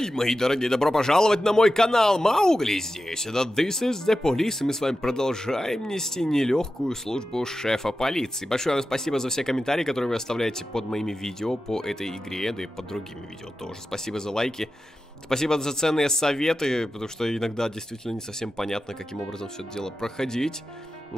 Эй, мои дорогие, добро пожаловать на мой канал Маугли здесь. Это This is the Police, и мы с вами продолжаем нести нелегкую службу шефа полиции. Большое вам спасибо за все комментарии, которые вы оставляете под моими видео по этой игре, да и под другими видео тоже. Спасибо за лайки. Спасибо за ценные советы, потому что иногда действительно не совсем понятно, каким образом все это дело проходить.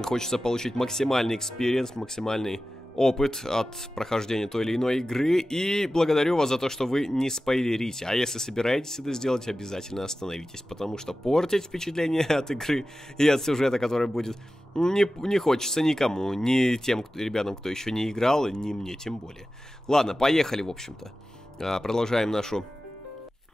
Хочется получить максимальный experience, максимальный опыт от прохождения той или иной игры. И благодарю вас за то, что вы не спойлерите. А если собираетесь это сделать, обязательно остановитесь. Потому что портить впечатление от игры и от сюжета, который будет, не, не хочется никому. Ни тем кто, ребятам, кто еще не играл, ни мне тем более. Ладно, поехали, в общем-то. А, продолжаем нашу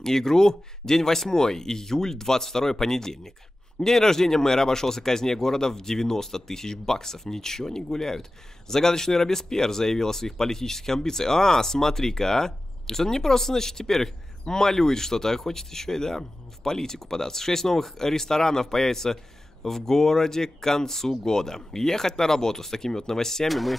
игру. День 8, июль, 22 понедельник. День рождения мэра обошелся казне города в 90 тысяч баксов. Ничего не гуляют. Загадочный Робеспьер заявил о своих политических амбициях. А, смотри-ка, а. То есть он не просто, значит, теперь малюет что-то, а хочет еще и, да, в политику податься. Шесть новых ресторанов появится в городе к концу года. Ехать на работу с такими вот новостями мы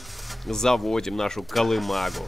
заводим нашу колымагу.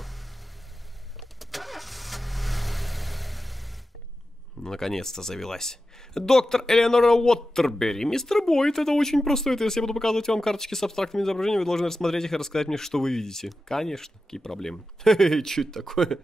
Наконец-то завелась. Доктор Элеонора Уоттербери. Мистер Бойт, это очень просто. Это если я буду показывать вам карточки с абстрактными изображениями, вы должны рассмотреть их и рассказать мне, что вы видите. Конечно, какие проблемы. Чуть такое.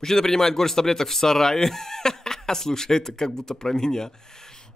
Мужчина принимает горсть таблеток в сарае. Слушай, это как будто про меня.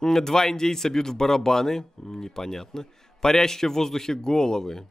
Два индейца бьют в барабаны. Непонятно. Парящие в воздухе головы.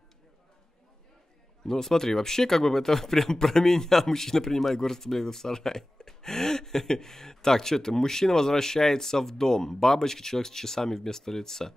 Ну, смотри, вообще, как бы это прям про меня. Мужчина принимает горсть таблеток в сарае. Так, что это? Мужчина возвращается в дом. Бабочка, человек с часами вместо лица.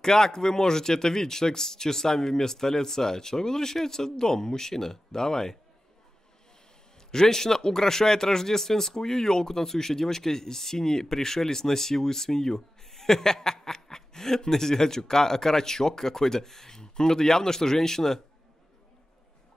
Как вы можете это видеть? Человек с часами вместо лица. Человек возвращается в дом. Мужчина, давай. Женщина украшает рождественскую елку. Танцующая девочка, синий пришелец насилует свинью. Карачок какой-то. Ну, явно, что женщина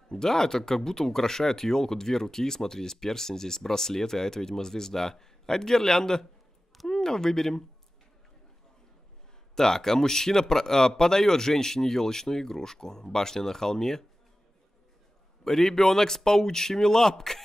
да, это как будто украшают елку. Две руки, смотри, здесь перстень, здесь браслеты, а это, видимо, звезда. А это гирлянда. Давай выберем. Так, а мужчина про, а, подает женщине елочную игрушку. Башня на холме. Ребенок с паучьими лапками.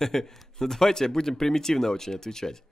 Ну давайте будем примитивно очень отвечать.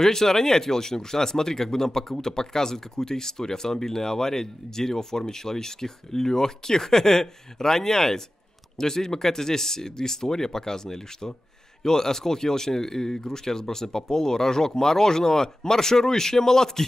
Женщина роняет елочную игрушку. А, смотри, как бы нам как будто показывает какую-то историю. Автомобильная авария, дерево в форме человеческих легких роняет. То есть, видимо, какая-то здесь история показана или что. Ел... Осколки елочной игрушки разбросаны по полу. Рожок мороженого. Марширующие молотки.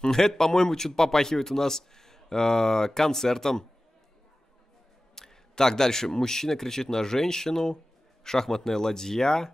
Это, по-моему, что-то попахивает у нас э, концертом. Так, дальше. Мужчина кричит на женщину. Шахматная ладья.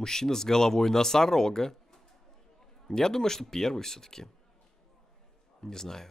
Мужчина с головой носорога. Я думаю, что первый все-таки. Не знаю.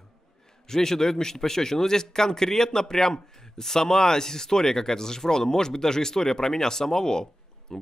Женщина дает мужчине пощечину. Ну, здесь конкретно прям сама история какая-то зашифрована. Может быть, даже история про меня самого.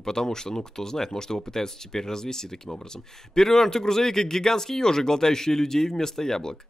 Потому что, ну, кто знает, может, его пытаются теперь развести таким образом. Перевернутый грузовик и гигантский ежик, глотающий людей вместо яблок.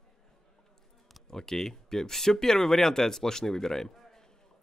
Окей. Все первые варианты сплошные выбираем.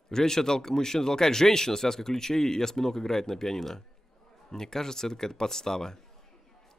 Женщина толк... Мужчина толкает женщину, связка ключей, и осьминог играет на пианино. Мне кажется, это какая-то подстава.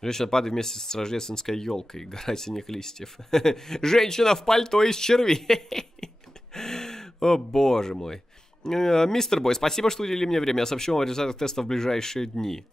Женщина падает вместе с рождественской елкой. Гора синих листьев. Женщина в пальто из червей. О, боже мой. Э, мистер Бой, спасибо, что уделили мне время. Я сообщу вам о результатах теста в ближайшие дни.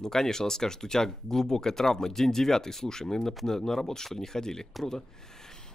Ну, конечно, она скажет, у тебя глубокая травма. День девятый, слушай, мы на, на, на работу, что ли, не ходили. Круто.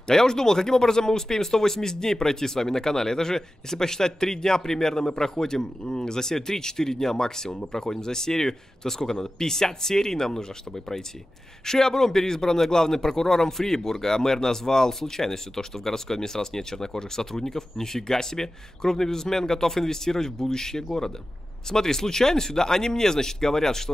А я уже думал, каким образом мы успеем 180 дней пройти с вами на канале. Это же, если посчитать, 3 дня примерно мы проходим за серию. 3-4 дня максимум мы проходим за серию. То сколько надо? 50 серий нам нужно, чтобы пройти. Шиабрум переизбрана главным прокурором Фрибурга, а мэр назвал случайностью то, что в городской администрации нет чернокожих сотрудников. Нифига себе. Крупный бизнесмен готов инвестировать в будущее города. Смотри, случайностью, да? Они мне, значит, говорят, что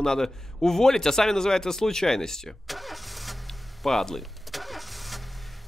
надо уволить, а сами называют это случайностью. Падлы.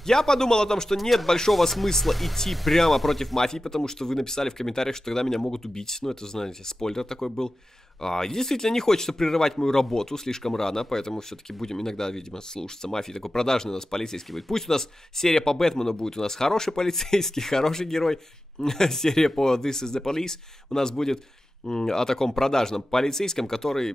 Я подумал о том, что нет большого смысла идти прямо против мафии, потому что вы написали в комментариях, что тогда меня могут убить. Ну, это, знаете, спойлер такой был. А, действительно, не хочется прерывать мою работу слишком рано, поэтому все-таки будем иногда, видимо, слушаться мафии. Такой продажный у нас полицейский будет. Пусть у нас серия по Бэтмену будет у нас хороший полицейский, хороший герой. серия по This is the Police у нас будет о таком продажном полицейском, который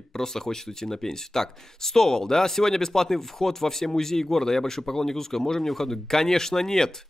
просто хочет уйти на пенсию. Так, Стовал, да? Сегодня бесплатный вход во все музеи города. Я большой поклонник русского. Можем мне входить? Конечно, нет.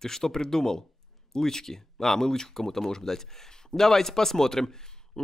Ты что придумал? Лычки. А, мы лычку кому-то можем дать. Давайте посмотрим.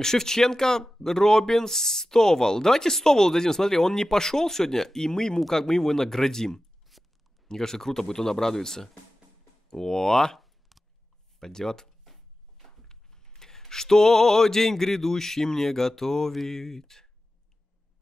Шевченко, Робин, Стовал. Давайте Стовалу дадим. Смотри, он не пошел сегодня, и мы ему как мы его наградим. Мне кажется, круто будет, он обрадуется. О, пойдет. Что день грядущий мне готовит?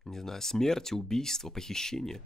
Не знаю, смерть, убийство, похищение.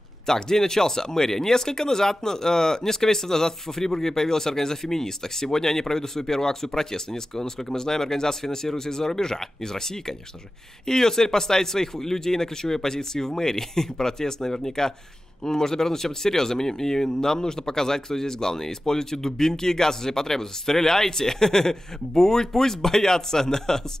Так, день начался. Мэрия. Несколько назад, э, несколько месяцев назад в Фрибурге появилась организация феминисток. Сегодня они проведут свою первую акцию протеста. Несколько, насколько мы знаем, организация финансируется из-за рубежа. Из России, конечно же. И ее цель поставить своих людей на ключевые позиции в мэрии. Протест наверняка может обернуться чем-то серьезным. И, и нам нужно показать, кто здесь главный. Используйте дубинки и газ, если потребуется. Стреляйте! Будь, пусть боятся нас.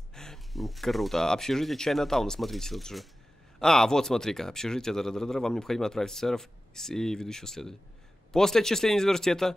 Круто. Общежитие Чайна Тауна, смотрите, тут же. А, вот, смотри-ка, общежитие, дра -дра -дра, вам необходимо отправить офицеров и ведущего следователя. После отчисления из университета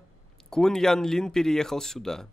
Кун Ян Лин переехал сюда.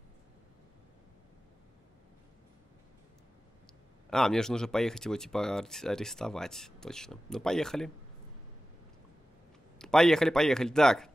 А, мне же нужно поехать его, типа, арестовать. Точно. Ну, поехали. Поехали, поехали. Так.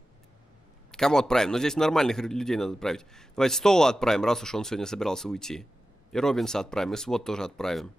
Кого отправим? Ну, здесь нормальных людей надо отправить. Давайте Стоула отправим, раз уж он сегодня собирался уйти. И Робинса отправим, и Свод тоже отправим.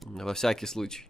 Во всякий случай.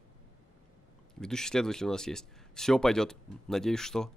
Ведущий следователь у нас есть. Все пойдет. Надеюсь, что...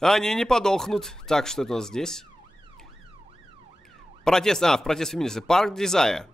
Они не подохнут. Так, что это у нас здесь? Протест, а, в протест феминисты. Парк Дизая.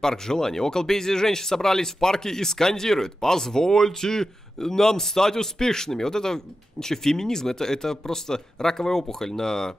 Парк желания. Около 50 женщин собрались в парке и скандируют. Позвольте нам стать успешными. Вот это, еще феминизм, это, это просто раковая опухоль на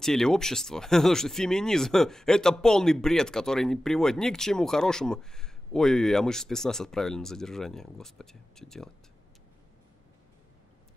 теле общества. Потому что феминизм это полный бред, который не приводит ни к чему хорошему. Ой-ой-ой, а мы же спецназ отправили на задержание. Господи, что делать-то?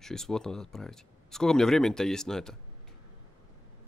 Еще и свод надо отправить. Сколько у меня времени-то есть на это?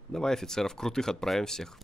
Давай офицеров крутых отправим всех.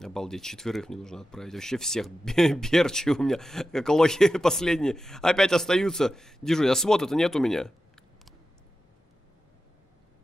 Обалдеть, четверых мне нужно отправить. Вообще всех. Берчи у меня, как лохи последние. Опять остаются. Держу, а свод-то нет у меня.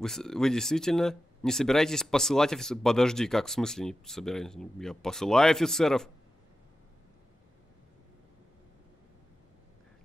Вы, вы действительно не собираетесь посылать офицеров? Подожди, как в смысле не собираетесь? Я посылаю офицеров.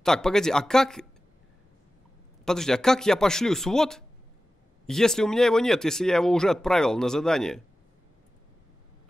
Так, погоди, а как Подожди, а как я пошлю свод, если у меня его нет, если я его уже отправил на задание?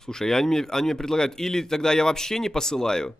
Слушай, они мне, они мне предлагают, или тогда я вообще не посылаю,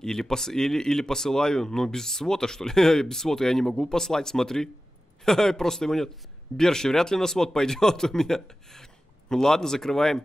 или, пос, или, или посылаю, ну, без свота, что ли? без свота я не могу послать, смотри. Просто его нет. Берши вряд ли на свод пойдет у меня. Ну ладно, закрываем.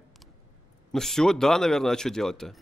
Ну все, да, наверное, а что делать-то?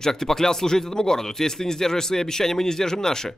Джак, ты поклялся служить этому городу. Если ты не сдерживаешь свои обещания, мы не сдержим наши.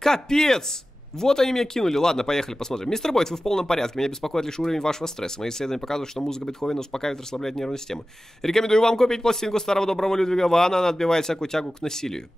Капец! Вот они меня кинули. Ладно, поехали посмотрим. Мистер Бойт, вы в полном порядке. Меня беспокоит лишь уровень вашего стресса. Мои исследования показывают, что музыка Бетховена успокаивает и расслабляет нервную систему. Рекомендую вам купить пластинку старого доброго Людвига Вана. Она отбивает всякую тягу к насилию.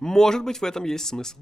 Может быть, в этом есть смысл.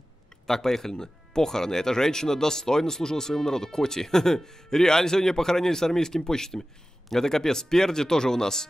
Так, поехали на похороны. Эта женщина достойно служила своему народу. Коти. Реально сегодня похоронили с армейскими почтами. Это капец. Перди тоже у нас.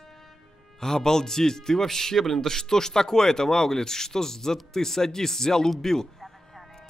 Обалдеть. Ты вообще, блин, да что ж такое-то, Маугли? Что за ты садись взял, убил?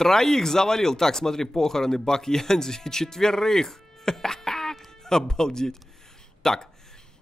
Троих завалил. Так, смотри, похороны Бак Янзи. Четверых. Обалдеть. Так.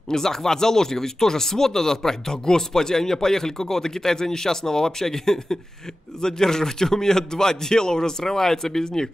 Захват заложников. Ведь тоже свод надо отправить. Да господи, они меня поехали какого-то китайца несчастного в общаге задерживать. У меня два дела уже срывается без них.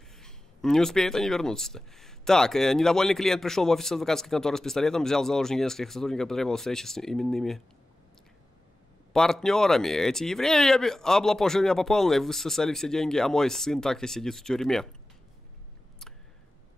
Не успеют они вернуться-то. Так, э, недовольный клиент пришел в офис адвокатской конторы с пистолетом, взял в заложники нескольких сотрудников, потребовал встречи с именными партнерами. Эти евреи облапошили меня по полной, высосали все деньги, а мой сын так и сидит в тюрьме.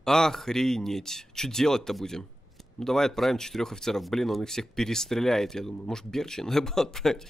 Охренеть. Что делать-то будем? Ну, давай отправим четырех офицеров. Блин, он их всех перестреляет, я думаю. Может, Берчи надо было отправить?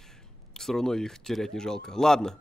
Все равно их терять не жалко. Ладно.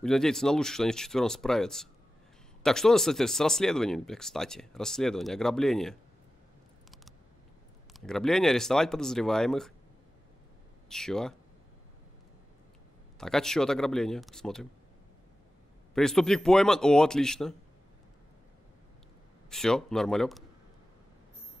Будем надеяться на лучшее, что они вчетвером справятся. Так, что у нас, кстати, с расследованием, кстати? Расследование, ограбление. Ограбление, арестовать подозреваемых. Чё? Так, отсчет ограбления. Смотрим. Преступник пойман. О, отлично. Все, нормалек.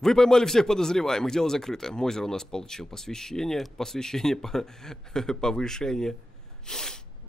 Вы поймали всех подозреваемых, дело закрыто. Мозер у нас получил посвящение, посвящение, по, повышение.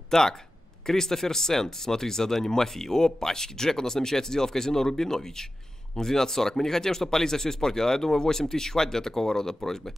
Так, Кристофер Сент, смотри, задание мафии. О, пачки. Джек, у нас намечается дело в казино Рубинович. 12.40. Мы не хотим, чтобы полиция все испортила. Я думаю, 8 тысяч хватит для такого рода просьбы.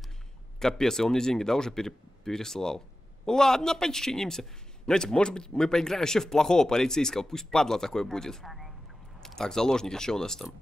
Капец, и он мне деньги, да, уже пере переслал. Ладно, подчинимся. Знаете, может быть, мы поиграем вообще в плохого полицейского. Пусть падла такой будет. Так, заложники, что у нас там?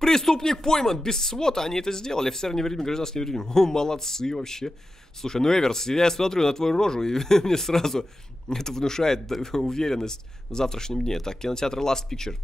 Преступник пойман! Без свота они это сделали. Офицер невредимый, гражданский невредимый. О, молодцы вообще. Слушай, ну, Эверс, я смотрю на твою рожу, и мне сразу это внушает уверенность в завтрашнем дне. Так, кинотеатр Last Picture.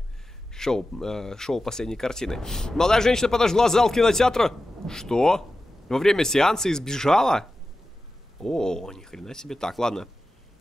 Шоу, э, шоу последней картины. Молодая женщина подожгла зал кинотеатра. Что? Во время сеанса избежала? О, ни хрена себе. Так, ладно.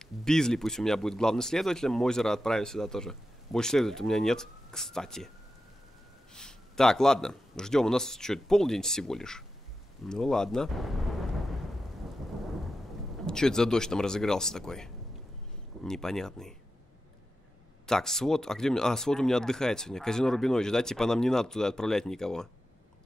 Бизли пусть у меня будет главным следователем. Мозера отправим сюда тоже. Больше следователей у меня нет, кстати. Так, ладно. Ждем. У нас что, полдень всего лишь. Ну, ладно. Что это за дождь там разыгрался такой? Непонятный. Так, свод. А где у меня... А, свод у меня отдыхает сегодня. Казино Рубинович, да? Типа нам не надо туда отправлять никого.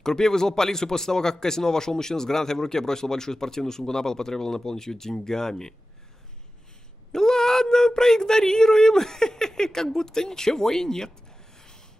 Крупье вызвал полицию после того, как в казино вошел мужчина с гранатой в руке, бросил большую спортивную сумку на пол, потребовал наполнить ее деньгами. Ладно, проигнорируем. как будто ничего и нет.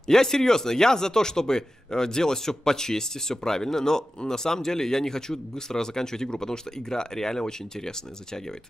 Я серьезно, я за то, чтобы э, делать все по чести, все правильно, но на самом деле я не хочу быстро заканчивать игру, потому что игра реально очень интересная, затягивает.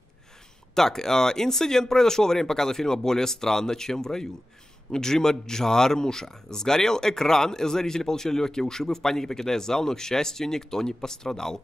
Так, э, инцидент произошел во время показа фильма более странно, чем в раю. Джима Джармуша. Сгорел экран, зрители получили легкие ушибы, в панике покидая зал, но, к счастью, никто не пострадал.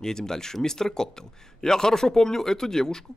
Едем дальше. Мистер Коттел. Я хорошо помню эту девушку.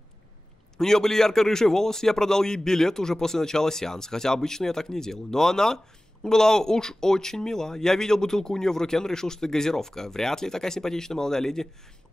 У нее были ярко-рыжие волосы, я продал ей билет уже после начала сеанса, хотя обычно я так не делаю. Но она была уж очень мила. Я видел бутылку у нее в руке, но решил, что это газировка. Вряд ли такая симпатичная молодая леди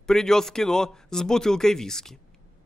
придет в кино с бутылкой виски.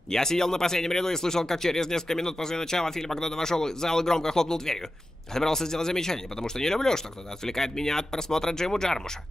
Я сидел на последнем ряду и слышал, как через несколько минут после начала фильма кто-то вошел в зал и громко хлопнул дверью. Собирался сделать замечание, потому что не люблю, что кто-то отвлекает меня от просмотра Джиму Джармуша.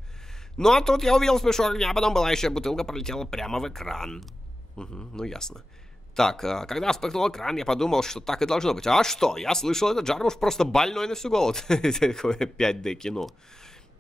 Ну а тут я увидел вспышку огня, а потом была еще бутылка, пролетела прямо в экран. Угу, ну ясно. Так, а, когда вспыхнул экран, я подумал, что так и должно быть. А что? Я слышал, этот Джармуш просто больной на всю голову. 5D кино.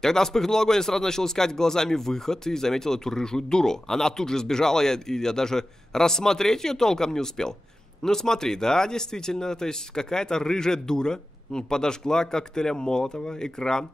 Когда вспыхнул огонь, я сразу начал искать глазами выход и заметил эту рыжую дуру. Она тут же сбежала, и я даже рассмотреть ее толком не успел. Ну смотри, да, действительно, то есть какая-то рыжая дура подожгла коктейлем Молотова экран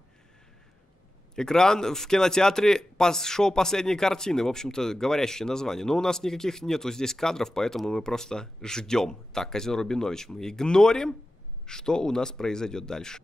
Экран в кинотеатре шоу последней картины, в общем-то, говорящее название. Но у нас никаких нету здесь кадров, поэтому мы просто ждем. Так, Казино Рубинович, мы игнорим, что у нас произойдет дальше.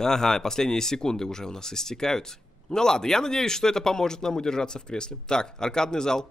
Ага, последние секунды уже у нас истекают. Ну ладно, я надеюсь, что это поможет нам удержаться в кресле. Так, аркадный зал.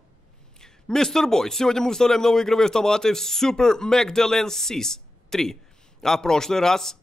Мистер Бой, сегодня мы вставляем новые игровые автоматы в Super Magdalene Seas 3. А в прошлый раз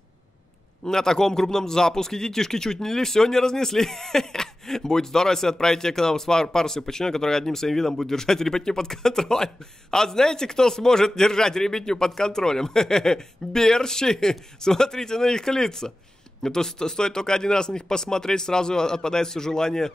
на таком крупном запуске детишки чуть не все не разнесли. Будет здорово, если отправите к нам пару своих подчиненных, которые одним своим видом будут держать ребятню под контролем. А знаете, кто сможет держать ребятню под контролем? Берщи. Смотрите на их лица. Это стоит только один раз на них посмотреть, сразу отпадает все желание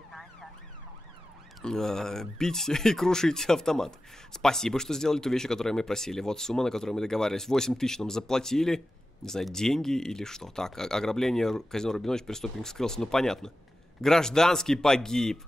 э, бить и крушить автомат. Спасибо, что сделали ту вещь, которую мы просили. Вот сумма, на которую мы договаривались. 8 тысяч нам заплатили не знаю, деньги или что. Так, ограбление казино Рубинович, преступник скрылся, ну понятно. Гражданский погиб.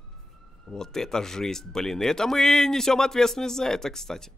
Вот это жесть, блин. И это мы несем ответственность за это, кстати.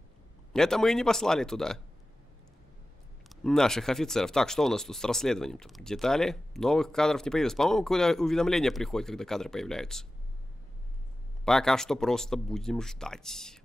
Это мы не послали туда. Наших офицеров. Так, что у нас тут с расследованием? -то? Детали. Новых кадров не появилось. По-моему, какое-то уведомление приходит, когда кадры появляются. Пока что просто будем ждать.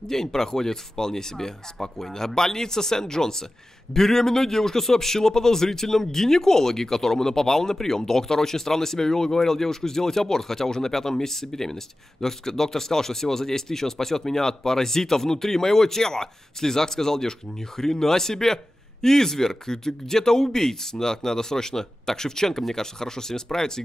День проходит вполне себе спокойно. Больница Сент-Джонса. Беременная девушка сообщила о подозрительном гинекологе, которому она попала на прием. Доктор очень странно себя вел и говорил девушку сделать аборт, хотя уже на пятом месяце беременности. Доктор сказал, что всего за 10 тысяч он спасет меня от паразита внутри моего тела. В слезах сказал девушка, ни хрена себе. Изверг, где-то убийц. Надо, надо срочно... Так, Шевченко, мне кажется, хорошо с этим справится. И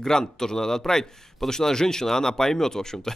Грант тоже надо отправить, потому что она женщина, она поймет, в общем-то,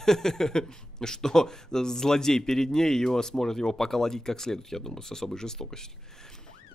что злодей перед ней, и сможет его поколотить как следует, я думаю, с особой жестокостью.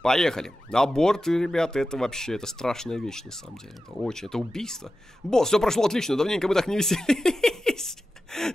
Поехали. Аборты, ребята, это вообще, это страшная вещь, на самом деле. Это очень, это убийство. Босс, все прошло отлично, давненько мы так не веселились.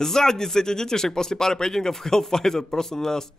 Задницы этих детишек после пары поединков в Hellfighter просто на нас,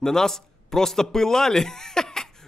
на нас просто пылали.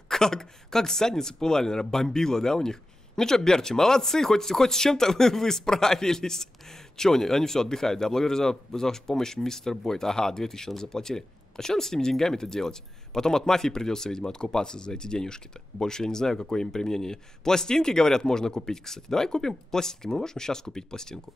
как, как задницы пылали, наверное, бомбило, да, у них? Ну что, Берчи, молодцы, хоть, хоть с чем-то вы справились. Че они? Они все отдыхают, да? Благодарю за, за помощь, мистер Бойт. Ага, 2000 нам заплатили. А что нам с этими деньгами-то делать? Потом от мафии придется, видимо, откупаться за эти денежки-то. Больше я не знаю, какое им применение. Пластинки, говорят, можно купить, кстати. Давай купим пластинки. Мы можем сейчас купить пластинку.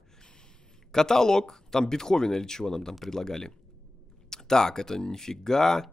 Каталог. Там Бетховена или чего нам там предлагали. Так, это нифига.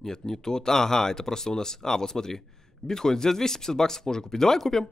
Нет, не тот. Ага, это просто у нас... А, вот смотри. Биткоин за 250 баксов можно купить. Давай купим.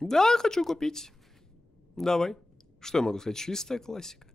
Да, хочу купить. Давай. Что я могу сказать? Чистая классика.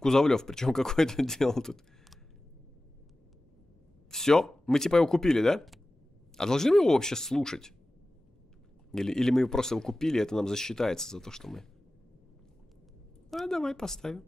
Кузовлев, причем какой-то делал тут. Все, мы типа его купили, да? А должны мы его вообще слушать? Или, или мы просто его купили, и это нам засчитается за то, что мы... А, давай поставим.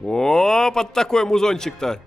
О, под такой музончик-то.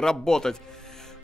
Работать.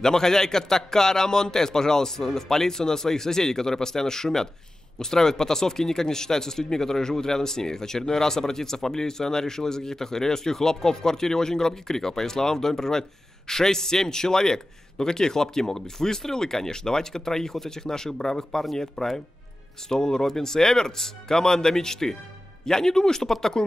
Домохозяйка Такара Монтес, пожалуйста, в полицию на своих соседей, которые постоянно шумят. Устраивают потасовки и никак не считаются с людьми, которые живут рядом с ними. В очередной раз обратиться в полицию она решила из-за каких-то резких хлопков в квартире очень громких криков. По ее словам, в доме проживает 6-7 человек. Ну какие хлопки могут быть? Выстрелы, конечно. Давайте-ка троих вот этих наших бравых парней отправим. Стоул Робинс Эвертс, команда мечты. Я не думаю, что под такую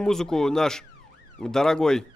музыку наш дорогой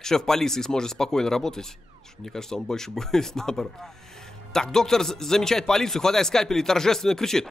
шеф полиции сможет спокойно работать. Мне кажется, он больше будет наоборот. Так, доктор замечает полицию, хватает скальпель и торжественно кричит.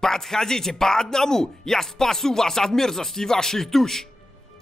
Подходите по одному! Я спасу вас от мерзости ваших душ!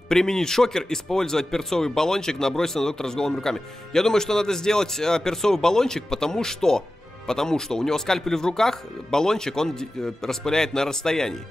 Применить шокер, использовать перцовый баллончик, набросить на доктора с голыми руками. Я думаю, что надо сделать э, перцовый баллончик, потому что... Потому что у него скальпель в руках, баллончик он э, распыляет на расстоянии.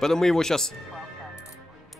Поэтому мы его сейчас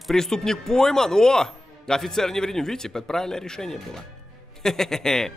Преступник пойман. О! Офицер невредим. Видите, это правильное решение было.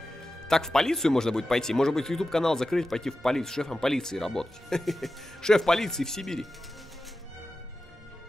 Так в полицию можно будет пойти. Может быть, YouTube канал закрыть, пойти в полицию. Шефом полиции работать. Шеф полиции в Сибири.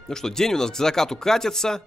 Ну что, день у нас к закату катится.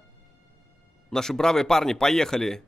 Наши бравые парни поехали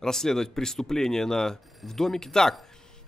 расследовать преступление на... в домике. Так,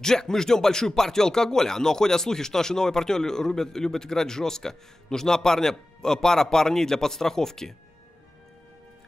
Джек, мы ждем большую партию алкоголя, но ходят слухи, что наши новые партнеры любят, любят играть жестко. Нужна парня, э, пара парней для подстраховки.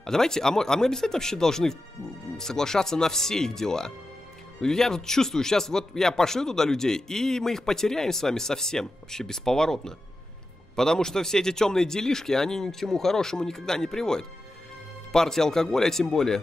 А давайте, а мы, а мы обязательно вообще должны соглашаться на все их дела. Я тут чувствую, сейчас вот я пошлю туда людей, и мы их потеряем с вами совсем, вообще бесповоротно. Потому что все эти темные делишки, они ни к чему хорошему никогда не приводят. Партия алкоголя тем более.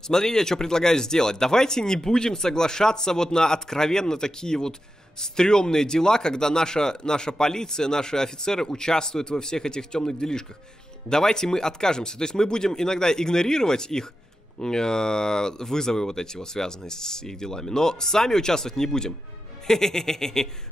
Смотрите, я что предлагаю сделать. Давайте не будем соглашаться вот на откровенно такие вот стрёмные дела, когда наша, наша полиция, наши офицеры участвуют во всех этих темных делишках. Давайте мы откажемся. То есть мы будем иногда игнорировать их вызовы вот эти вот, связанные с их делами. Но сами участвовать не будем.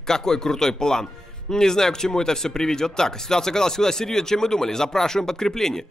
Какой крутой план. Не знаю, к чему это все приведет. Так, ситуация оказалась куда серьезнее, чем мы думали. Запрашиваем подкрепление.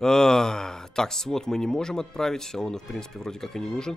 А, так, свод мы не можем отправить. Он, в принципе, вроде как и не нужен.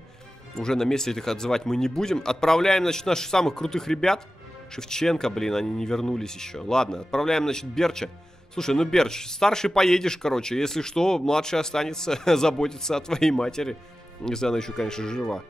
Уже на месте их отзывать мы не будем. Отправляем, значит, наших самых крутых ребят. Шевченко, блин, они не вернулись еще. Ладно, отправляем, значит, Берча. Слушай, ну, Берч, старший поедешь, короче. Если что, младший останется заботиться о твоей матери. Если она еще, конечно, жива.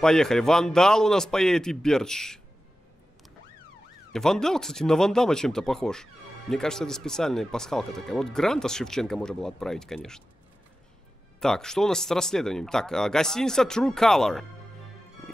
Поехали. Вандал у нас поедет и Берч. Вандал, кстати, на Вандама чем-то похож. Мне кажется, это специальная пасхалка такая. Вот Гранта с Шевченко можно было отправить, конечно. Так, что у нас с расследованием? Так, а, гостиница True Color.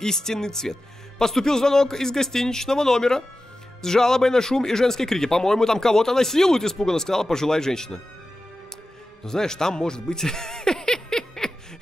Истинный цвет. Поступил звонок из гостиничного номера с жалобой на шум и женские крики. По-моему, там кого-то насилуют, испуганно сказала пожилая женщина. Ну, знаешь, там может быть...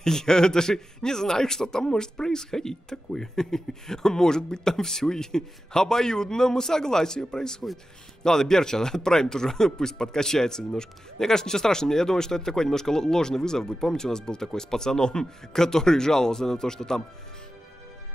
Я даже не знаю, что там может происходить такое. Может быть, там все и обоюдному согласию происходит. Ладно, Берча отправим тоже, пусть подкачается немножко. Мне кажется, ничего страшного. Я думаю, что это такой немножко ложный вызов будет. Помните, у нас был такой с пацаном, который жаловался на то, что там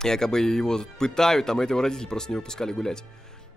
якобы его пытают, там, это его родители просто не выпускали гулять.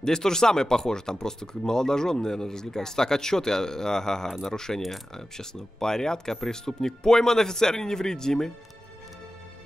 Здесь то же самое похоже, там просто молодоженные, наверное, развлекаются. Так, отчеты, а, ага, ага, нарушение общественного порядка, преступник пойман, офицер невредимый.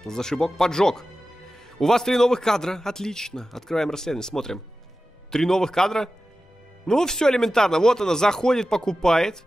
Зашибок, поджог. У вас три новых кадра, отлично. Открываем расследование, смотрим. Три новых кадра. Ну, все элементарно. Вот она заходит, покупает.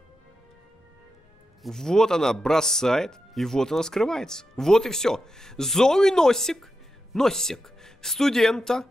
Вот она бросает. И вот она скрывается. Вот и все. Зои Носик. Носик. Студента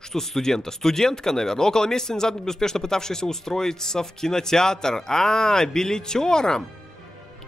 что студента? Студентка, наверное. Около месяца назад успешно пытавшаяся устроиться в кинотеатр. А, билетером.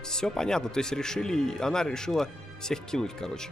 Все понятно. То есть решили... Она решила всех кинуть, короче.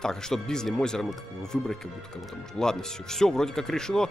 Так, а что, Бизли, Мозера мы выбрать как будто кого-то можно. Ладно, все. Все, вроде как решено.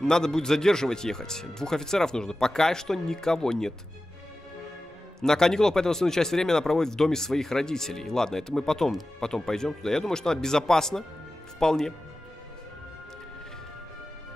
Надо будет задерживать ехать. Двух офицеров нужно. Пока что никого нет. На каникулах, поэтому основную часть времени она проводит в доме своих родителей. Ладно, это мы потом, потом пойдем туда. Я думаю, что она безопасна. Вполне.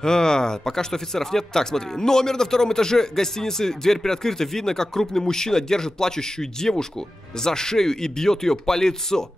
А, пока что офицеров нет. Так, смотри. Номер на втором этаже гостиницы. Дверь приоткрыта. Видно, как крупный мужчина держит плачущую девушку за шею и бьет ее по лицу.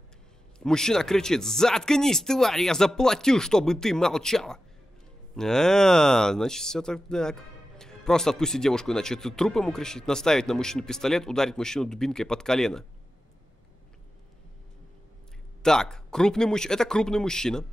Мужчина кричит. Заткнись, тварь! Я заплатил, чтобы ты молчала. А, значит, все так. так. Просто отпустить девушку, иначе ты труп ему кричит, наставить на мужчину пистолет, ударить мужчину дубинкой под колено. Так, крупный мужчина. Это крупный мужчина.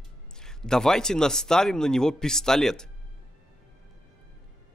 Давайте наставим на него пистолет.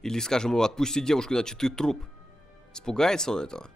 Или скажем его, отпусти девушку, иначе ты труп. Испугается он этого?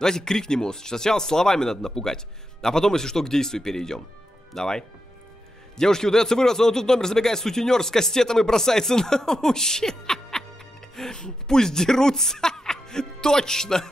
Давайте крикнем его. Сначала словами надо напугать. А потом, если что, к действию перейдем. Давай. Девушке удается вырваться, но тут номер забегает сутенер с кастетом и бросается на мужчин. Пусть дерутся. Точно.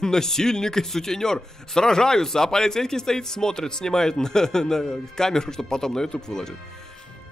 Насильник и сутенер сражаются, а полицейский стоит, смотрит, снимает на, на камеру, чтобы потом на YouTube выложить.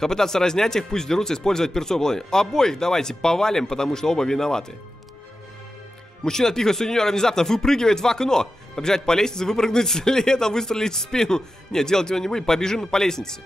Попытаться разнять их, пусть дерутся, использовать перцовое плане. Обоих давайте повалим, потому что оба виноваты. Мужчина отпихивает сутенера, внезапно выпрыгивает в окно. Побежать по лестнице, выпрыгнуть следом, выстрелить в спину. Нет, делать его не будет, побежим по лестнице.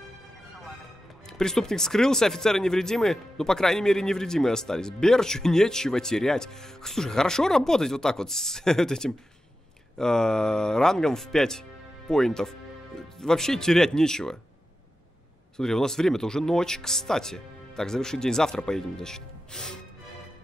Преступник скрылся, офицеры невредимые. Ну, по крайней мере, невредимые остались. Берчу нечего терять. Слушай, хорошо работать вот так вот с этим э, рангом в 5 поинтов. Вообще терять нечего. Смотри, у нас время-то уже ночь, кстати. Так, завершить день. Завтра поедем, значит.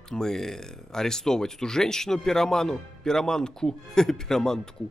Мы арестовывать эту женщину, пироману. Пироманку. Пиромантку.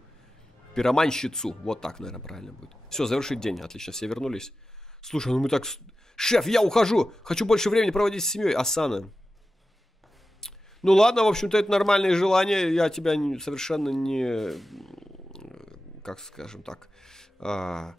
Пироманщицу. Вот так, наверное, правильно будет. Все, завершить день. Отлично, все вернулись. Слушай, ну мы так Шеф, я ухожу. Хочу больше времени проводить с семьей. Асана. Ну ладно, в общем-то, это нормальные желания. Я тебя совершенно не... Как скажем так... А,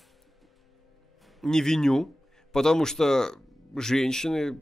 не виню. Потому что женщины,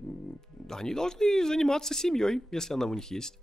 они должны заниматься семьей, если она у них есть.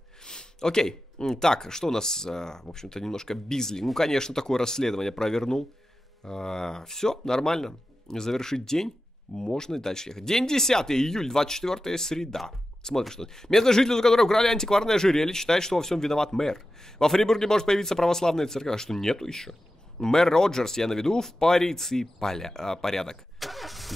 Окей. Так, что у нас, а, в общем-то, немножко бизли. Ну, конечно, такое расследование провернул. А, все, нормально. Завершить день можно и дальше ехать. День 10 июль, 24 среда. Смотришь тут. Местный житель, у которого украли антикварное ожерелье, считает, что во всем виноват мэр. Во Фрибурге может появиться православная церковь. А что, нету еще? Мэр Роджерс, я наведу в полиции поля, а, порядок.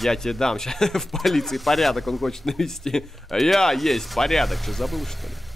Я тебе дам сейчас в полиции порядок, он хочет навести. Я есть порядок. Что, забыл, что ли?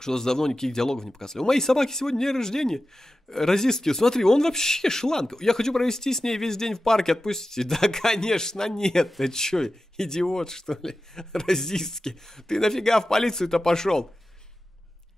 Что-то давно никаких диалогов не показывали. У моей собаки сегодня день рождения. Разистки, смотри, он вообще шланг. Я хочу провести с ней весь день в парке, отпустите. Да, конечно, нет. Ты чё, идиот, что ли? Разистки. Ты нафига в полицию-то пошел?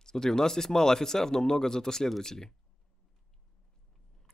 Смотри, у нас здесь мало офицеров, но много зато следователей.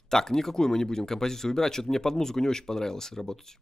Так, никакую мы не будем композицию выбирать. Что-то мне под музыку не очень понравилось работать.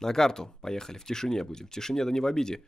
На карту. Поехали. В тишине будем. В тишине, да не в обиде.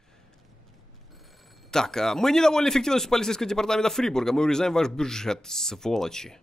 Так, а мы недовольны эффективностью полицейского департамента Фрибурга. Мы урезаем ваш бюджет, сволочи.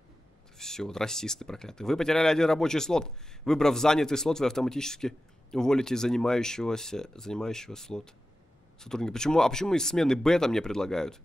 Все, вот расисты проклятые. Вы потеряли один рабочий слот. Выбрав занятый слот, вы автоматически уволите занимающегося, занимающего слот сотрудника. Почему, а почему из смены Б там мне предлагают?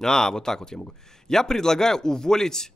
А, вот так вот я могу. Я предлагаю уволить...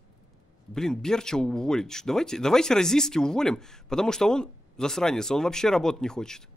Блин, Берча уволить. Давайте, давайте Разиски уволим, потому что он засранец, он вообще работать не хочет.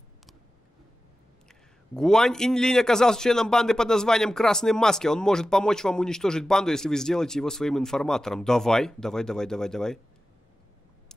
Гуань Инлинь оказался членом банды под названием Красные Маски. Он может помочь вам уничтожить банду, если вы сделаете его своим информатором. Давай, давай, давай, давай, давай.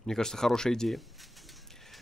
Мне кажется, хорошая идея.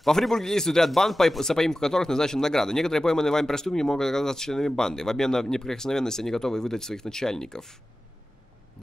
Во Фрибурге действует ряд банд, за поимку которых назначена награда. Некоторые пойманные вами преступники могут оказаться членами банды. В обмен на неприкосновенность они готовы выдать своих начальников.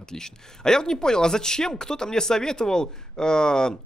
Отлично. А я вот не понял, а зачем кто-то мне советовал... Э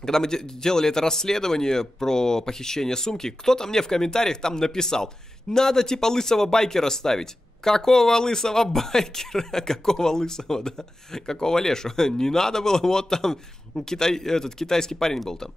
когда мы делали это расследование про похищение сумки, кто-то мне в комментариях там написал, надо типа лысого байкера ставить. Какого лысого байкера? Какого лысого, да? Какого лешу? Не надо было, вот там китай, этот китайский парень был там.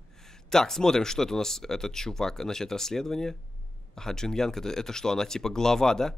Так, смотрим, что это у нас, этот чувак, начать расследование. Ага, Джин Янг, это, это что, она типа глава, да?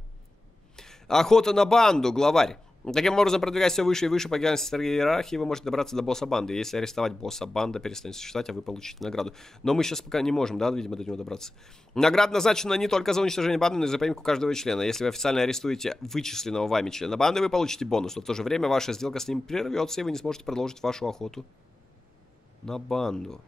Охота на банду, главарь. Таким образом, продвигаясь все выше и выше по гангстерской иерархии, вы можете добраться до босса банды. Если арестовать босса, банда перестанет существовать, а вы получите награду. Но мы сейчас пока не можем, да, видимо, до него добраться. Награда назначена не только за уничтожение банды, но и за поимку каждого члена. Если вы официально арестуете вычисленного вами члена банды, вы получите бонус. Но в то же время ваша сделка с ним прервется, и вы не сможете продолжить вашу охоту на банду.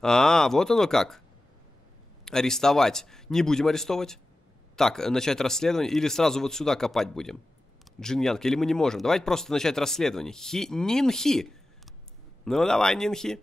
А, вот оно как. Арестовать. Не будем арестовывать. Так, начать расследование или сразу вот сюда копать будем. Джин Янг, или мы не можем? Давайте просто начать расследование. Хи... Нинхи! Ну, давай, Нинхи.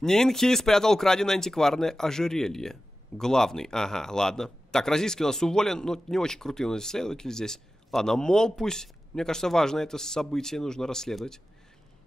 Нинхи спрятал украденное антикварное ожерелье. Главный. Ага, ладно. Так, Розийский у нас уволен. Ну, не очень крутые у нас исследователи здесь. Ладно, Мол пусть. Мне кажется, важно это событие. Нужно расследовать.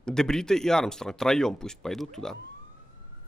Дебрита и Армстронг. Троем пусть пойдут туда.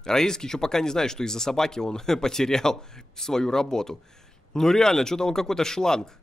Раиски еще пока не знает, что из-за собаки он потерял свою работу. Ну реально, что-то он какой-то шланг.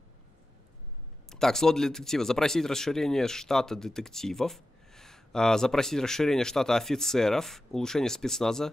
Так, слот для детектива. Запросить расширение штата детективов. А, запросить расширение штата офицеров. Улучшение спецназа.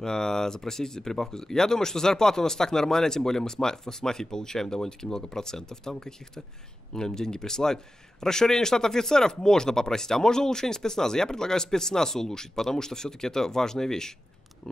А, запросить прибавку. Я думаю, что зарплата у нас так нормальная, тем более мы с, ма- с мафией получаем довольно-таки много процентов там каких-то. Деньги присылают. Расширение штата офицеров можно попросить, а можно улучшение спецназа. Я предлагаю спецназ улучшить, потому что все-таки это важная вещь.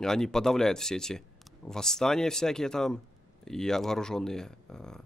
Они подавляют все эти восстания всякие там и вооруженные. А,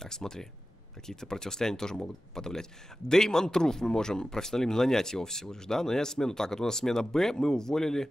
так, смотри. Какие-то противостояния тоже могут подавлять. Деймон Труф мы можем профессионально нанять его всего лишь, да? Нанять смену. Так, это у нас смена Б, мы уволили...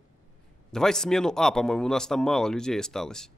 Давай смену А, по-моему, у нас там мало людей осталось.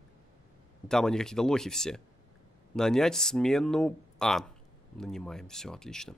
Там они какие-то лохи все. Нанять смену А. Нанимаем, все, отлично.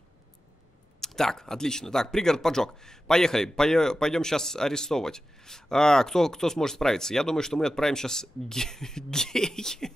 Так, отлично. Так, пригород поджог. Поехали. Пойдем сейчас арестовывать. А, кто, кто сможет справиться? Я думаю, что мы отправим сейчас гей.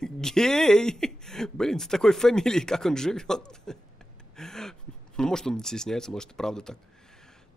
Гей! Блин, с такой фамилией, как он живет. Ну, может, он не стесняется, может, и правда так.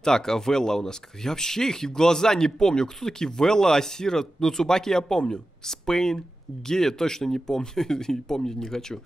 Так, а Велла у нас. Я вообще их в глаза не помню. Кто такие Велла, Асира? Ну, Цубаки я помню. Спейн, Гея точно не помню. И помнить не хочу.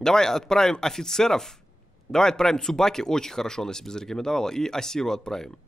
Давай отправим офицеров. Давай отправим Цубаки. Очень хорошо она себе зарекомендовала. И Асиру отправим.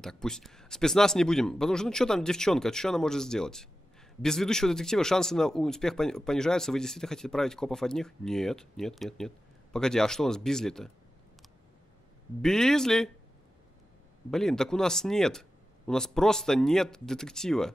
Так, пусть... Спецназ не будем. Потому что, ну, что там девчонка? Что она может сделать? Без ведущего детектива шансы на успех понижаются. Вы действительно хотите отправить копов одних? Нет, нет, нет, нет. Погоди, а что у нас Бизли-то? Бизли! Блин, так у нас нет. У нас просто нет детектива.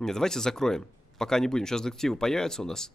Нет, давайте закроем. Пока не будем. Сейчас детективы появятся у нас.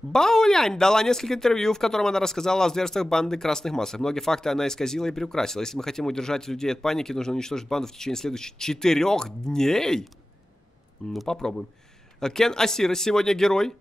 Баулянь дала несколько интервью, в котором она рассказала о зверствах банды красных масок. Многие факты она исказила и приукрасила. Если мы хотим удержать людей от паники, нужно уничтожить банду в течение следующих четырех дней. Ну, попробуем. А Кен Асира сегодня герой.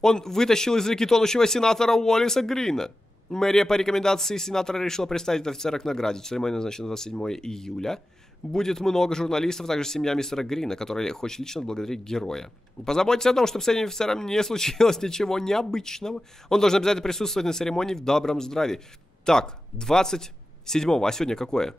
Он вытащил из реки тонущего сенатора Уоллиса Грина. Мэрия по рекомендации сенатора решила представить офицера к награде. Церемония назначена 27 июля. Будет много журналистов, также семья мистера Грина, который хочет лично благодарить героя. Позаботьтесь о том, чтобы с этим офицером не случилось ничего необычного. Он должен обязательно присутствовать на церемонии в добром здравии. Так, 27 а сегодня какое?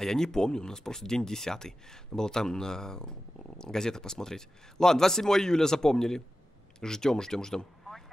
А я не помню, у нас просто день 10 Надо было там на газетах посмотреть. Ладно, 27 июля запомнили. Ждем, ждем, ждем.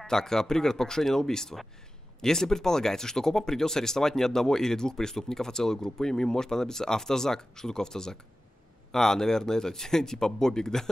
Так, а пригород покушения на убийство. Если предполагается, что копам придется арестовать не одного или двух преступников, а целую группу, им может понадобиться автозак. Что такое автозак? А, наверное, это типа Бобик, да?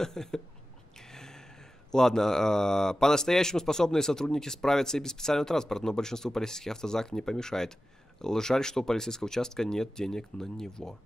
Ладно, э, по-настоящему способные сотрудники справятся и без специального транспорта, но большинству полицейских автозак не помешает. Жаль, что у полицейского участка нет денег на него.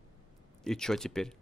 И что теперь?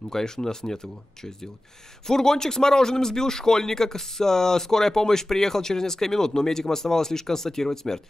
Ну, конечно, у нас нет его. Что сделать? Фургончик с мороженым сбил школьника. С, э, скорая помощь приехал через несколько минут, но медикам оставалось лишь констатировать смерть.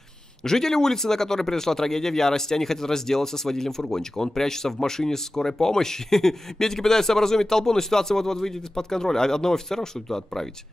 Жители улицы, на которой произошла трагедия, в ярости. Они хотят разделаться с водителем фургончика. Он прячется в машине скорой помощи. Медики пытаются образумить толпу, но ситуация вот-вот выйдет из-под контроля. А одного офицера что ли туда отправить?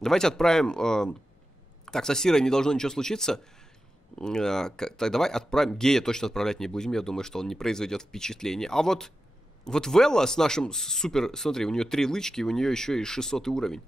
Давайте отправим... Э... Так, со Сирой не должно ничего случиться. Э, так, давай отправим. Гея точно отправлять не будем. Я думаю, что он не произведет впечатление. А вот, вот Велла с нашим супер... Смотри, у нее три лычки, у нее еще и 600 уровень.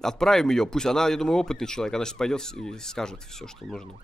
Отправим ее. Пусть она, я думаю, опытный человек. Она сейчас пойдет и скажет все, что нужно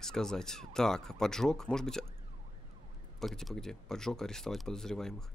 сказать. Так, поджог. Может быть... Погоди, погоди. Поджог, арестовать подозреваемых.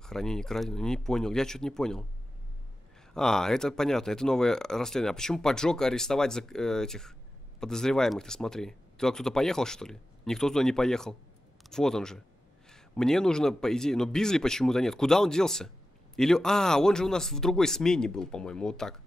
Хранение краденого. Не понял. Я что-то не понял. А, это понятно, это новое расследование. А почему поджог арестовать за, э, этих подозреваемых, ты смотри? Туда кто-то поехал, что ли? Никто туда не поехал. Вот он же. Мне нужно, по идее... Но Бизли почему-то нет. Куда он делся? Или... А, он же у нас в другой смене был, по-моему, вот так.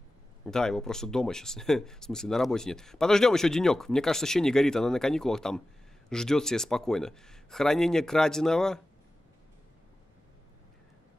Да, его просто дома сейчас. в смысле, на работе нет. Подождем еще денек. Мне кажется, вообще не горит. Она на каникулах там ждет себе спокойно. Хранение краденого.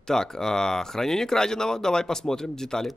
Так, а, хранение краденого. Давай посмотрим детали.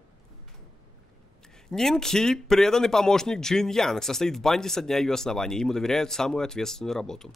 Нин Ки, преданный помощник Джин Янг, состоит в банде со дня ее основания. Ему доверяют самую ответственную работу.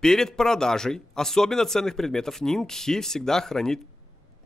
Перед продажей особенно ценных предметов Нин Ки всегда хранит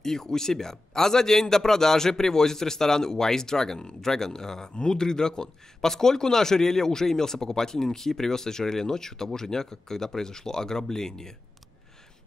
их у себя. А за день до продажи привозит в ресторан Wise Dragon, Dragon э, мудрый дракон. Поскольку на ожерелье уже имелся покупатель, Нинхи привез ожерелье ночью того же дня, как, когда произошло ограбление.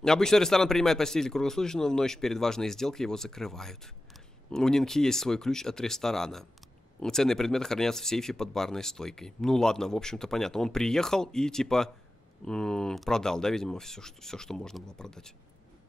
Обычно ресторан принимает посетителей круглосуточно, но в ночь перед важной сделкой его закрывают. У Нинки есть свой ключ от ресторана. Ценные предметы хранятся в сейфе под барной стойкой. Ну ладно, в общем-то понятно. Он приехал и типа продал, да, видимо, все что, все, что можно было продать.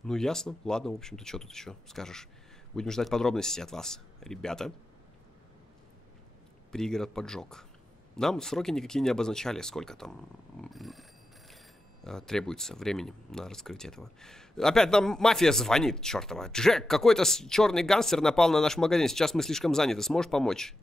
Ну ясно, ладно, в общем-то, что тут еще скажешь. Будем ждать подробностей от вас, ребята. Пригород поджог. Нам сроки никакие не обозначали, сколько там требуется времени на раскрытие этого. Опять нам мафия звонит, чертова. Джек, какой-то черный гангстер напал на наш магазин. Сейчас мы слишком заняты. Сможешь помочь?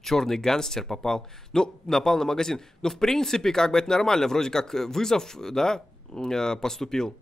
Черный гангстер попал. Ну, напал на магазин. Ну, в принципе, как бы это нормально. Вроде как вызов, да, э, поступил.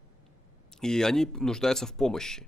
И они нуждаются в помощи.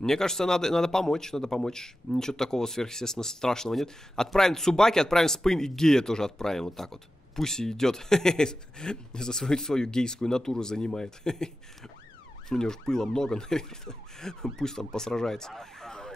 Мне кажется, надо, надо помочь, надо помочь. Ничего такого сверхъестественно страшного нет. Отправим Цубаки, отправим Спейн и Гея тоже отправим вот так вот. Пусть идет за свою, свою гейскую натуру занимает. У него же пыла много, наверное. Пусть там посражается.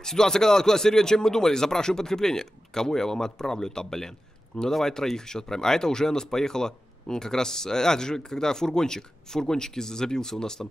Ситуация оказалась куда серьезнее, чем мы думали. Запрашиваю подкрепление. Кого я вам отправлю-то, блин? Ну, давай троих еще отправим. А это уже у нас поехало как раз... А, это же когда фургончик. Фургончик забился у нас там.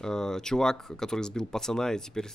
Э, чувак, который сбил пацана, и теперь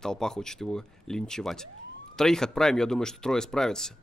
толпа хочет его линчевать. Троих отправим, я думаю, что трое справятся.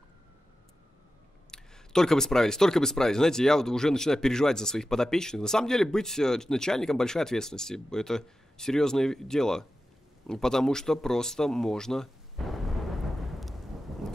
Только бы справились, только бы справились. Знаете, я вот уже начинаю переживать за своих подопечных. На самом деле, быть э, начальником большая ответственность. Это серьезное дело. Потому что просто можно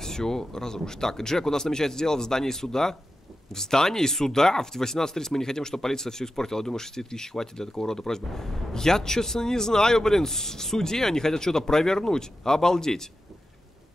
все разрушить. Так, Джек у нас намечается дело в здании суда. В здании суда? В 18.30 мы не хотим, чтобы полиция все испортила. Я думаю, 6 тысяч хватит для такого рода просьбы. Я, честно, не знаю, блин. В суде они хотят что-то провернуть. Обалдеть.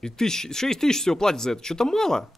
И тысяч, 6 тысяч всего платят за это. Что-то мало.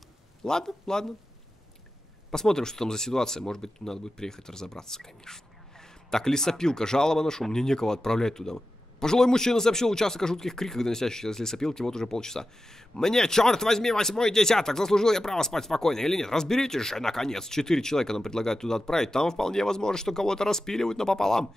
Ладно, ладно. Посмотрим, что там за ситуация. Может быть, надо будет приехать разобраться, конечно. Так, лесопилка, жалоба на. Мне некого отправлять туда. Пожилой мужчина сообщил участок о жутких криках, доносящихся из лесопилки вот уже полчаса. «Мне, черт возьми, восьмой десяток! Заслужил я право спать спокойно или нет? Разберитесь же, наконец!» Четыре человека нам предлагают туда отправить. Там вполне возможно, что кого-то распиливают напополам.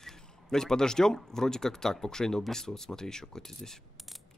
Давайте подождем. Вроде как так, покушение на убийство. Вот смотри, еще какой-то здесь.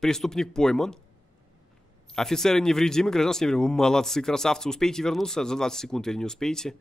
Преступник пойман. Офицеры невредимы, гражданские невредимы. Молодцы, красавцы. Успеете вернуться за 20 секунд или не успеете?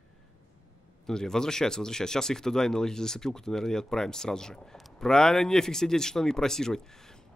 Смотри, возвращается, возвращается. Сейчас их туда и на лесопилку-то, наверное, и отправим сразу же. Правильно, нефиг сидеть штаны просиживать.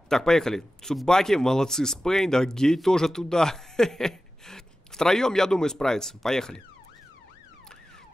Так, поехали. Цубаки, молодцы, Спейн, да, Гей тоже туда. Втроем, я думаю, справится. Поехали.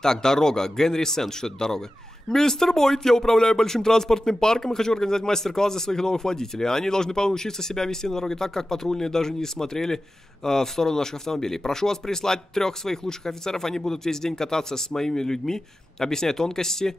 Так, дорога. Генри Сент, что это дорога? Мистер Бойт, я управляю большим транспортным парком и хочу организовать мастер-класс для своих новых водителей. Они должны научиться себя вести на дороге так, как патрульные даже не смотрели э, в сторону наших автомобилей. Прошу вас прислать трех своих лучших офицеров, они будут весь день кататься с моими людьми, объясняя тонкости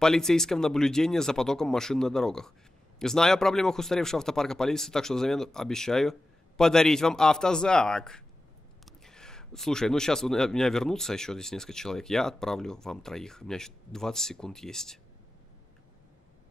полицейском наблюдении за потоком машин на дорогах. Знаю о проблемах устаревшего автопарка полиции, так что взамен обещаю подарить вам автозак. Слушай, ну сейчас у меня вернутся еще здесь несколько человек. Я отправлю вам троих. У меня еще 20 секунд есть.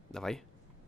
Давай.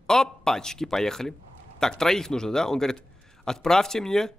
Опачки, поехали. Так, троих нужно, да? Он говорит, отправьте мне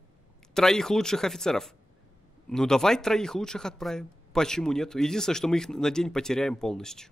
троих лучших офицеров. Ну, давай троих лучших отправим. Почему нет? Единственное, что мы их на день потеряем полностью.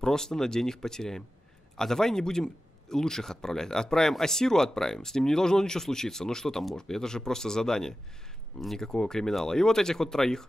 Просто на день их потеряем. А давай не будем лучших отправлять. Отправим Асиру, отправим. С ним не должно ничего случиться. Ну что там может быть? Это же просто задание. Никакого криминала. И вот этих вот троих.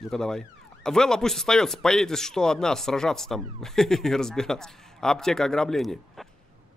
Ну-ка давай. Велла пусть остается. Поедет, что одна, сражаться там и разбираться. Аптека ограбления.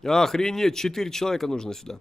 Охренеть, четыре человека нужно сюда.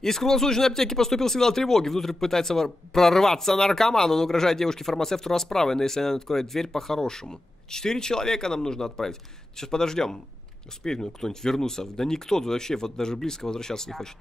Из круглосуточной аптеки поступил сигнал тревоги. Внутрь пытается прорваться наркоман. Он угрожает девушке-фармацевту расправой, но если она откроет дверь по-хорошему. Четыре человека нам нужно отправить. Сейчас подождем. Успеет ну, кто-нибудь вернуться. Да никто вообще вот даже близко возвращаться не хочет.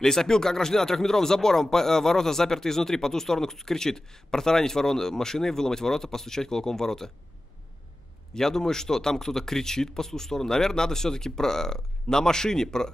Лесопилка ограждена трехметровым забором. По, э, ворота заперты изнутри. По ту сторону кричит. Протаранить ворон машины, выломать ворота, постучать кулаком в ворота. Я думаю, что там кто-то кричит по ту сторону. Наверное, надо все-таки про... на машине про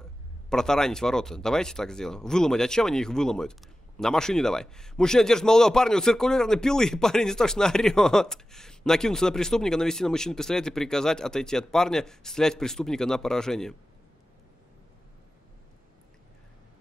протаранить ворота. Давайте так сделаем. Выломать. А чем они их выломают? На машине давай. Мужчина держит молодого парня у циркулярной пилы, и парень истошно орет. Накинуться на преступника, навести на мужчину пистолет и приказать отойти от парня, стрелять преступника на поражение.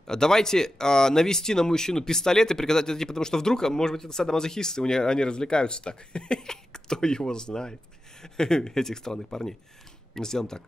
Давайте э, навести на мужчину пистолет и приказать отойти, потому что вдруг, может быть, это садомазохисты, у них, они развлекаются так. Кто его знает, этих странных парней. Сделаем так.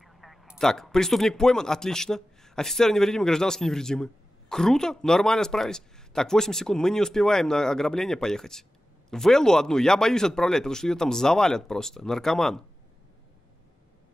Так, преступник пойман, отлично. Офицеры невредимы, гражданские невредимы. Круто, нормально справились. Так, 8 секунд, мы не успеваем на ограбление поехать. Веллу одну я боюсь отправлять, потому что ее там завалят просто. Наркоман.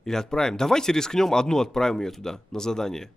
Или отправим. Давайте рискнем, одну отправим ее туда, на задание.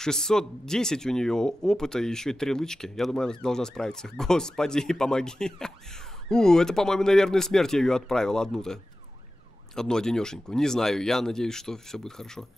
610 у нее опыта и еще и три лычки. Я думаю, она должна справиться. Господи, помоги. У, это, по-моему, наверное, смерть я ее отправил одну-то. Одну одинешеньку. Не знаю, я надеюсь, что все будет хорошо.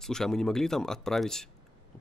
Слушай, а мы не могли там отправить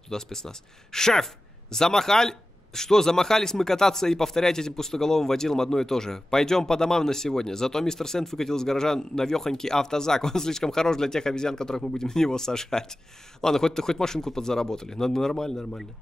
туда спецназ? Шеф! Замахали... Что, замахались мы кататься и повторять этим пустоголовым водилам одно и то же. Пойдем по домам на сегодня. Зато мистер Сент выкатил из гаража навехонький автозак. Он слишком хорош для тех обезьян, которых мы будем на него сажать. Ладно, хоть, хоть машинку подзаработали. Нормально, нормально.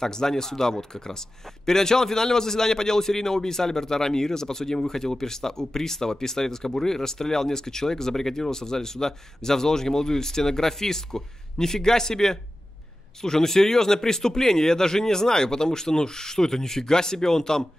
Так, здание суда вот как раз. Перед началом финального заседания по делу серийного убийцы Альберта Рамиреза подсудимый выхватил у, перста... у пристава пистолет из кобуры, расстрелял несколько человек, забаррикадировался в зале суда, взяв в заложники молодую стенографистку. Нифига себе! Слушай, ну серьезное преступление, я даже не знаю, потому что, ну, что это, нифига себе он там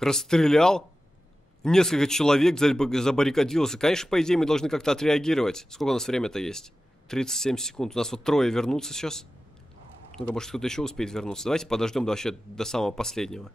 расстрелял. Несколько человек забаррикадировался. Конечно, по идее, мы должны как-то отреагировать. Сколько у нас время-то есть? 37 секунд. У нас вот трое вернутся сейчас. Ну-ка, может, кто-то еще успеет вернуться. Давайте подождем вообще до самого последнего.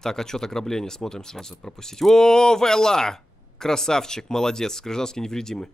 Так, отчет ограбления. Смотрим сразу. Пропустить. О, Вела! Красавчик, молодец. Гражданский невредимый.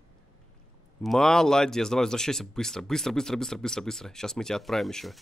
Молодец. Давай, возвращайся быстро. Быстро, быстро, быстро, быстро, быстро. Сейчас мы тебя отправим еще.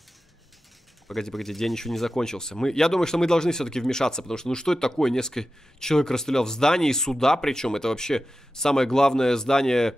Погоди, погоди, день еще не закончился. Мы, я думаю, что мы должны все-таки вмешаться, потому что, ну что это такое? Несколько человек расстрелял в здании суда, причем это вообще самое главное здание,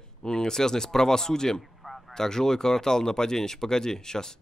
связанное с правосудием. Так, жилой квартал нападения. Погоди, сейчас.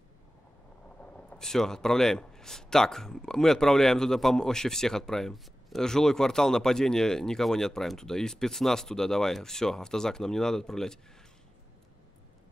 Все, отправляем. Так, мы отправляем туда, вообще всех отправим. Жилой квартал нападения, никого не отправим туда. И спецназ туда давай. Все, автозак нам не надо отправлять.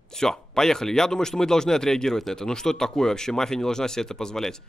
Все, поехали. Я думаю, что мы должны отреагировать на это. Ну что это такое вообще? Мафия не должна себе это позволять.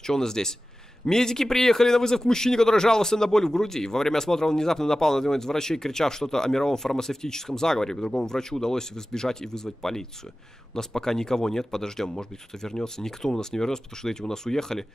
Что у нас здесь? Медики приехали на вызов к мужчине, который жаловался на боль в груди. Во время осмотра он внезапно напал на одного из врачей, кричав что-то о мировом фармацевтическом заговоре. Другому врачу удалось избежать и вызвать полицию. У нас пока никого нет, подождем, может быть кто-то вернется. Никто у нас не вернется, потому что эти у нас уехали.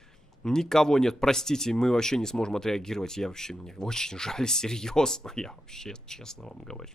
Никого нет, простите, мы вообще не сможем отреагировать. Я вообще, мне очень жаль, серьезно. Я вообще, честно вам говорю.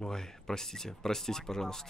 Ой, простите, простите, пожалуйста.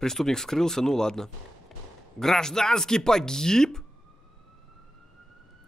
Преступник скрылся, ну ладно. Гражданский погиб?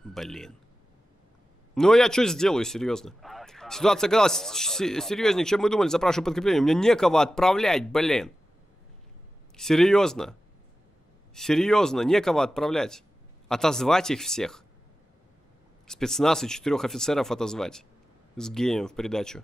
Блин. Ну я что сделаю, серьезно? Ситуация оказалась серьезнее, чем мы думали. Запрашиваю подкрепление. Меня некого отправлять, блин. Серьезно. Серьезно, некого отправлять. Отозвать их всех. Спецназ и четырех офицеров отозвать. С геем в придачу.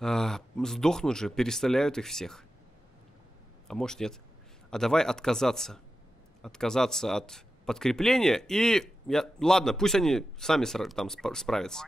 А, сдохнут же, перестреляют их всех. А может нет. А давай отказаться. Отказаться от подкрепления. И, я, ладно, пусть они сами там справятся.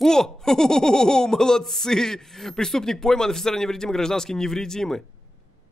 О! Молодцы! Преступник пойман, офицер невредимый, гражданский невредимый.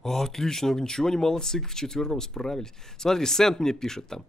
Отлично, ничего не молодцы, в четвером справились. Смотри, Сент мне пишет там.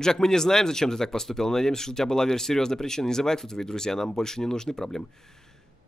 Джек, мы не знаем, зачем ты так поступил. Надеемся, что у тебя была серьезная причина. Не забывай, кто твои друзья. Нам больше не нужны проблемы.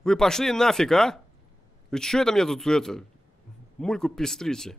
Вы пошли нафиг, а? Вы что это мне тут, это, мульку пестрите?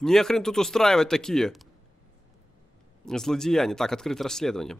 Не хрен тут устраивать такие злодеяния. Так, открыто расследование.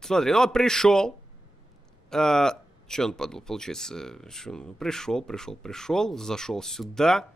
Смотри, ну вот пришел. А, что он получается? Что, пришел, пришел, пришел, зашел сюда,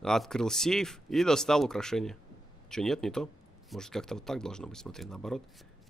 открыл сейф и достал украшение. Что, нет, не то? Может, как-то вот так должно быть, смотри, наоборот.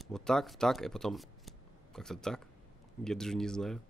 Вот так, так, и потом как-то так. Я даже не знаю.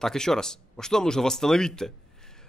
Так, еще раз. Что нам нужно восстановить-то?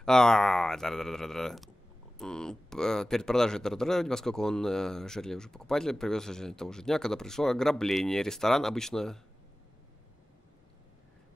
А, да, да, да, перед продажей, поскольку он э, жертве уже покупатель, привез того же дня, когда пришло ограбление. Ресторан обычно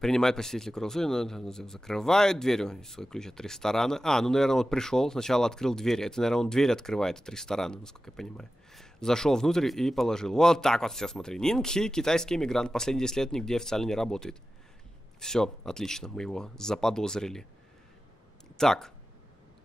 принимает посетителей кругосветно, закрывают дверь, свой ключ от ресторана. А, ну, наверное, вот пришел, сначала открыл дверь. Это, наверное, он дверь открывает от ресторана, насколько я понимаю. Зашел внутрь и положил. Вот так вот все, смотри. Нинки, китайский иммигрант, последние 10 лет нигде официально не работает. Все, отлично, мы его заподозрили. Так,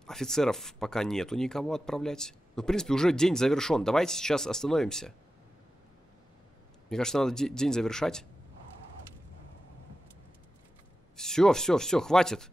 офицеров пока нету никого отправлять. Ну, в принципе, уже день завершен. Давайте сейчас остановимся. Мне кажется, надо день завершать. Все, все, все, хватит.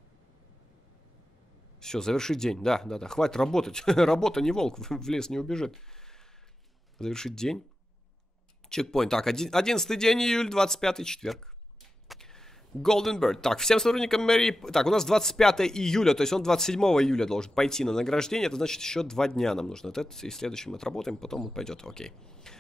Все, завершить день. Да, да, да. Хватит работать. Работа не волк, в лес не убежит. Завершить день. Чекпоинт. Так, 11 день, июль, 25 четверг. Golden Bird. Так, всем сотрудникам мэрии... Так, у нас 25 июля, то есть он 27 июля должен пойти на награждение. Это значит, еще два дня нам нужно. Вот это и следующим отработаем, потом он пойдет. Окей.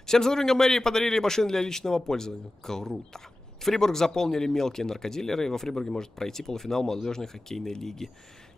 Всем сотрудникам мэрии подарили машины для личного пользования. Круто. Фрибург заполнили мелкие наркодилеры. Во Фрибурге может пройти полуфинал молодежной хоккейной лиги.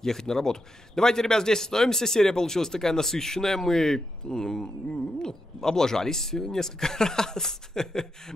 Ехать на работу. Давайте, ребят, здесь остановимся. Серия получилась такая насыщенная. Мы ну, облажались несколько раз.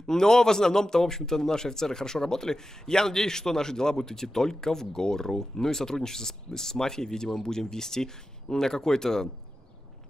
Но в основном-то, в общем-то, наши офицеры хорошо работали. Я надеюсь, что наши дела будут идти только в гору. Ну и сотрудничество с, с мафией, видимо, мы будем вести на какой-то,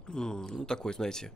ну, такой, знаете,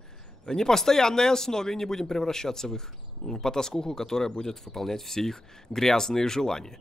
непостоянной основе. Не будем превращаться в их потаскуху, которая будет выполнять все их грязные желания.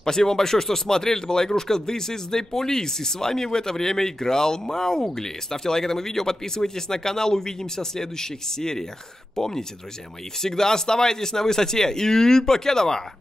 Спасибо вам большое, что смотрели. Это была игрушка This is the Police. И с вами в это время играл Маугли. Ставьте лайк этому видео, подписывайтесь на канал. Увидимся в следующих сериях. Помните, друзья мои, всегда оставайтесь на высоте. И покедова!